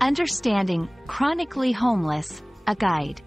Understanding Chronically Homeless, a guide.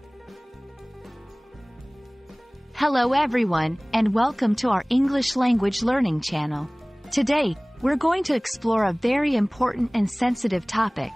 Hello everyone, and welcome to our English language learning channel. Today, we're going to explore a very important and sensitive topic.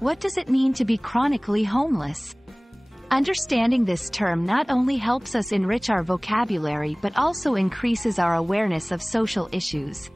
What does it mean to be chronically homeless? Understanding this term not only helps us enrich our vocabulary but also increases our awareness of social issues.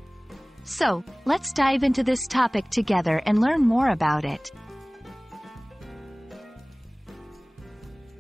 So, let's dive into this topic together and learn more about it.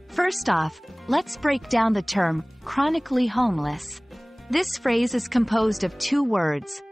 First off, let's break down the term chronically homeless. This phrase is composed of two words,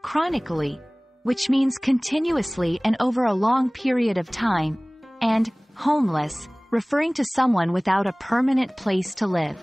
chronically, which means continuously and over a long period of time, and homeless, referring to someone without a permanent place to live.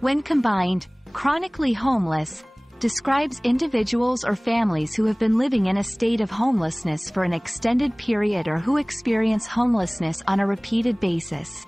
When combined, chronically homeless describes individuals or families who have been living in a state of homelessness for an extended period or who experience homelessness on a repeated basis.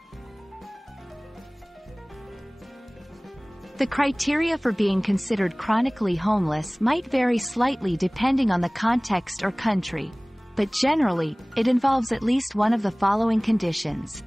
The criteria for being considered chronically homeless might vary slightly depending on the context or country, but generally, it involves at least one of the following conditions.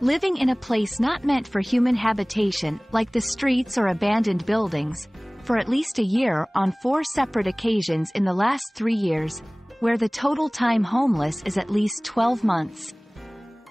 Living in a place not meant for human habitation, like the streets or abandoned buildings, for at least a year on four separate occasions in the last three years, where the total time homeless is at least 12 months.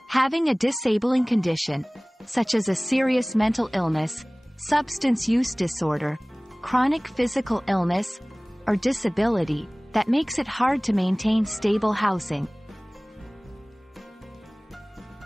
Having a disabling condition, such as a serious mental illness, substance use disorder, chronic physical illness, or disability, that makes it hard to maintain stable housing,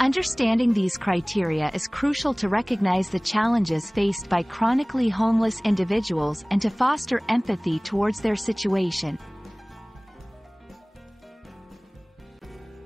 Understanding these criteria is crucial to recognize the challenges faced by chronically homeless individuals and to foster empathy towards their situation.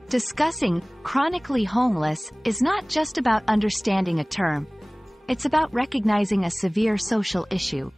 Discussing chronically homeless is not just about understanding a term. It's about recognizing a severe social issue.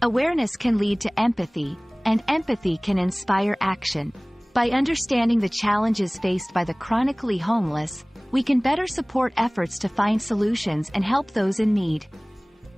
Awareness can lead to empathy, and empathy can inspire action. By understanding the challenges faced by the chronically homeless, we can better support efforts to find solutions and help those in need.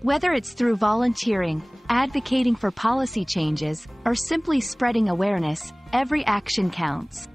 Whether it's through volunteering, advocating for policy changes, or simply spreading awareness, every action counts.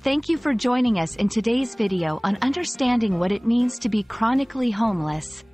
Thank you for joining us in today's video on understanding what it means to be chronically homeless.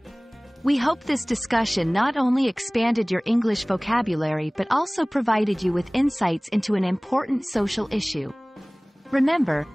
We hope this discussion not only expanded your English vocabulary but also provided you with insights into an important social issue. Remember,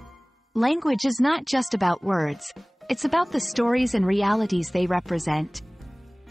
language is not just about words, it's about the stories and realities they represent.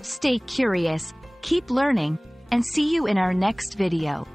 Stay curious, keep learning, and see you in our next video.